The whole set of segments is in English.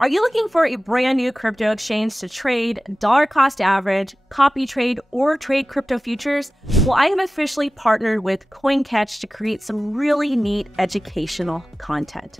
Are you looking for a brand new crypto exchange to trade, dollar cost average, copy trade, or trade crypto futures? Well, I have officially partnered with CoinCatch to create some really neat educational content.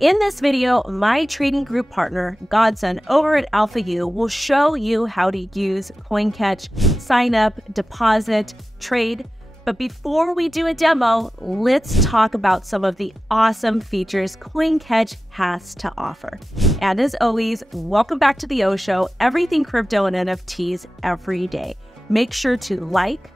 In this video, my trading group partner, Godson, over at AlphaU, will show you how to use CoinCatch, sign up, deposit, trade, but before we do a demo, let's talk about some of the awesome features CoinCatch has to offer. And as always, welcome back to the O Show, everything crypto and NFTs every day. Make sure to like,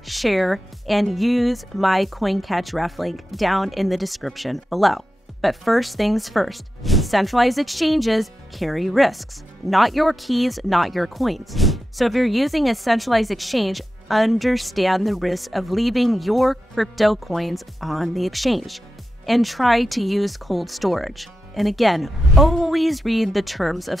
share, and use my CoinCatch ref link down in the description below. But first things first, centralized exchanges carry risks, not your keys, not your coins. So if you're using a centralized exchange, understand the risk of leaving your crypto coins on the exchange and try to use cold storage. And again, always read the terms of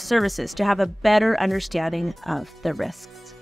services to have a better understanding of the risks.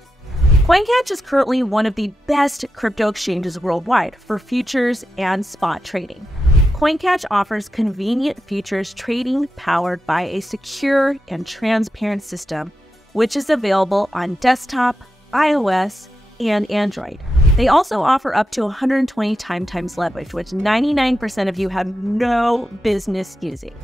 CoinCatch is currently one of the best crypto exchanges worldwide for futures and spot trading. CoinCatch offers convenient futures trading powered by a secure and transparent system, which is available on desktop, iOS, and Android. They also offer up to 120 time times leverage, which 99% of you have no business using.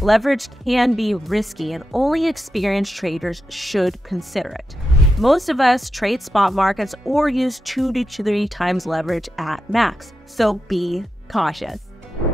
Leverage can be risky, and only experienced traders should consider it. Most of us trade spot markets or use two to three times leverage at max, so be cautious.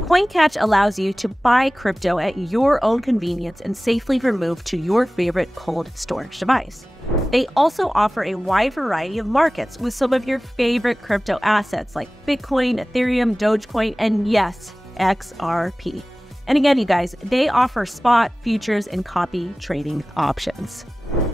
CoinCatch allows you to buy crypto at your own convenience and safely remove to your favorite cold storage device. They also offer a wide variety of markets with some of your favorite crypto assets like Bitcoin, Ethereum, Dogecoin, and yes, XRP. And again, you guys, they offer spot, futures, and copy trading options.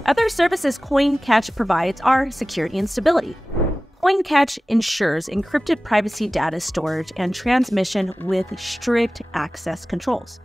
Other services CoinCatch provides are security and stability. CoinCatch ensures encrypted privacy data storage and transmission with strict access controls.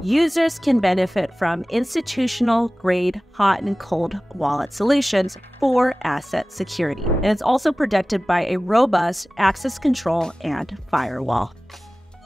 Users can benefit from institutional grade hot and cold wallet solutions for asset security. And it's also protected by a robust access control and firewall.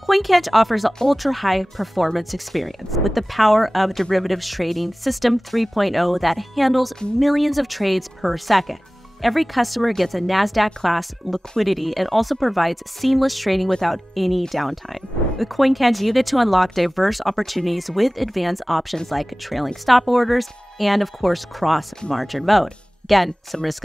CoinCatch offers an ultra high performance experience with the power of derivatives trading system 3.0 that handles millions of trades per second. Every customer gets a NASDAQ class liquidity and also provides seamless trading without any downtime. With CoinCatch, you get to unlock diverse opportunities with advanced options like trailing stop orders and, of course, cross margin mode. Again, some risk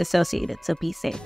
associated, so be safe.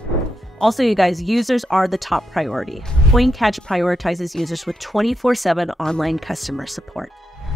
Also, you guys, users are the top priority. CoinCatch prioritizes users with 24 7 online customer support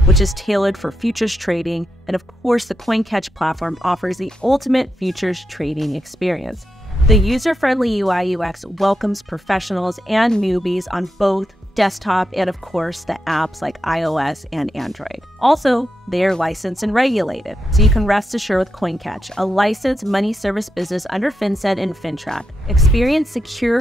which is tailored for futures trading. And of course, the CoinCatch platform offers the ultimate futures trading experience. The user friendly UI UX welcomes professionals and newbies on both desktop and, of course, the apps like iOS and Android. Also, they are licensed and regulated, so you can rest assured with CoinCatch, a licensed money service business under FinCEN and FINTRAC. Experience secure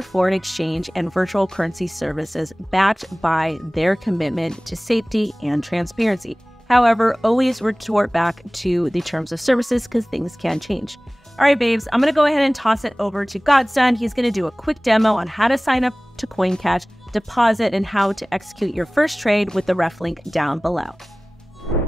foreign exchange and virtual currency services backed by their commitment to safety and transparency. However, always retort back to the terms of services because things can change. All right, babes, I'm going to go ahead and toss it over to Godson. He's going to do a quick demo on how to sign up to CoinCatch deposit, and how to execute your first trade with the ref link down below.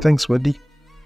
Thanks, Wendy.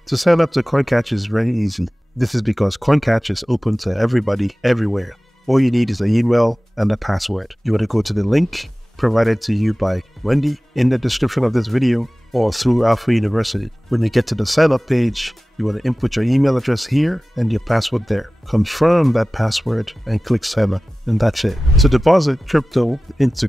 To sign up to CoinCatch is very easy. This is because CoinCatch is open to everybody, everywhere. All you need is an email and a password. You want to go to the link provided to you by Wendy in the description of this video or through Alpha University. When you get to the sign up page, you want to input your email address here and your password there. Confirm that password and click sign up, and that's it. To deposit crypto into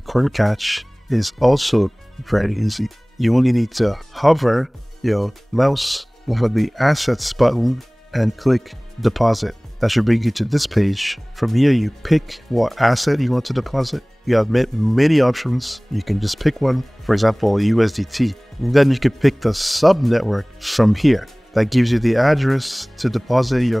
CoinCatch is also very easy. You only need to hover your mouse over the assets button and click deposit. That should bring you to this page. From here, you pick what asset you want to deposit. You have many options. You can just pick one, for example, USDT. And then you can pick the sub network from here. That gives you the address to deposit your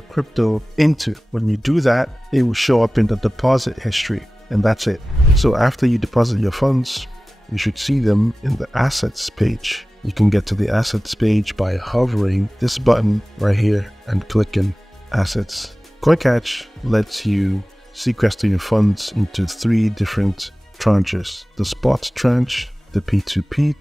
crypto into. When you do that, it will show up in the deposit history, and that's it. So after you deposit your funds, you should see them in the assets page. You can get to the assets page by hovering this button right here and clicking assets. CoinCatch lets you sequester your funds into three different tranches the spot tranche, the P2P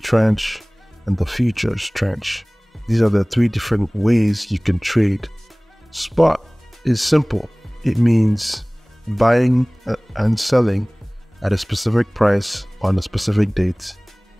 tranche, and the futures tranche. These are the three different ways you can trade. Spot is simple. It means buying uh, and selling at a specific price on a specific date.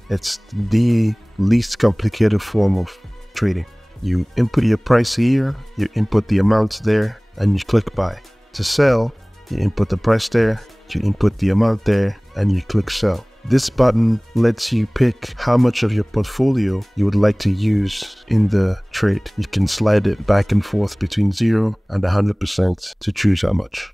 It's the least complicated form of trading. You input your price here, you input the amount there, and you click buy. To sell, you input the price there, you input the amount there, and you click sell. This button lets you pick how much of your portfolio you would like to use in the trade. You can slide it back and forth between 0 and 100% to choose how much.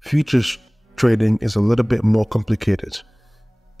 Futures trading is a little bit more complicated.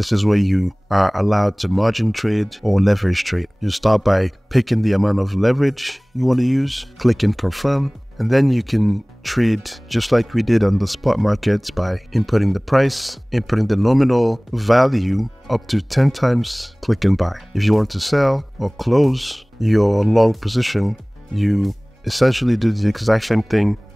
This is where you are allowed to margin trade or leverage trade. You start by picking the amount of leverage you want to use, clicking confirm, and then you can trade just like we did on the spot markets by inputting the price, inputting the nominal value up to 10 times, click and buy. If you want to sell or close your long position, you essentially do the exact same thing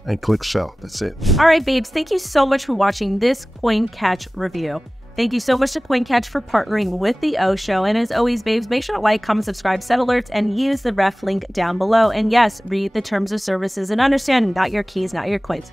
and click sell. That's it. All right, babes, thank you so much for watching this CoinCatch review. Thank you so much to CoinCatch for partnering with the O Show. And as always, babes, make sure to like, comment, subscribe, set alerts, and use the ref link down below. And yes, read the terms of services and understand not your keys, not your coins.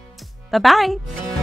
Bye bye.